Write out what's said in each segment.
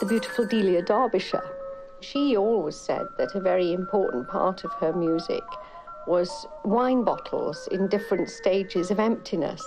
the beautiful Delia Derbyshire. She always said that a very important part of her music was wine bottles in different stages of emptiness,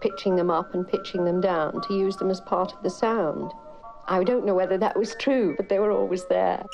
pitching them up and pitching them down to use them as part of the sound. I don't know whether that was true, but they were always there.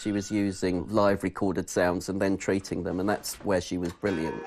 She was using live recorded sounds and then treating them, and that's where she was brilliant.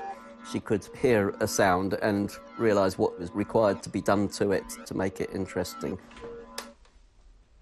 She could hear a sound and realise what was required to be done to it to make it interesting.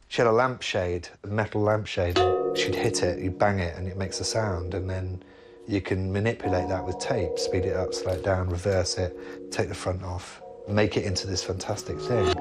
She had a lampshade, a metal lampshade. She'd hit it, you bang it, and it makes a sound, and then you can manipulate that with tape, speed it up, slow it down, reverse it, take the front off, make it into this fantastic thing.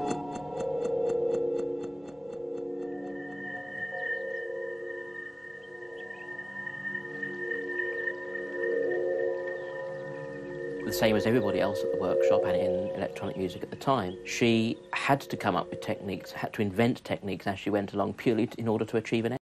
The same as everybody else at the workshop and in electronic music at the time, she had to come up with techniques, had to invent techniques as she went along purely in order to achieve an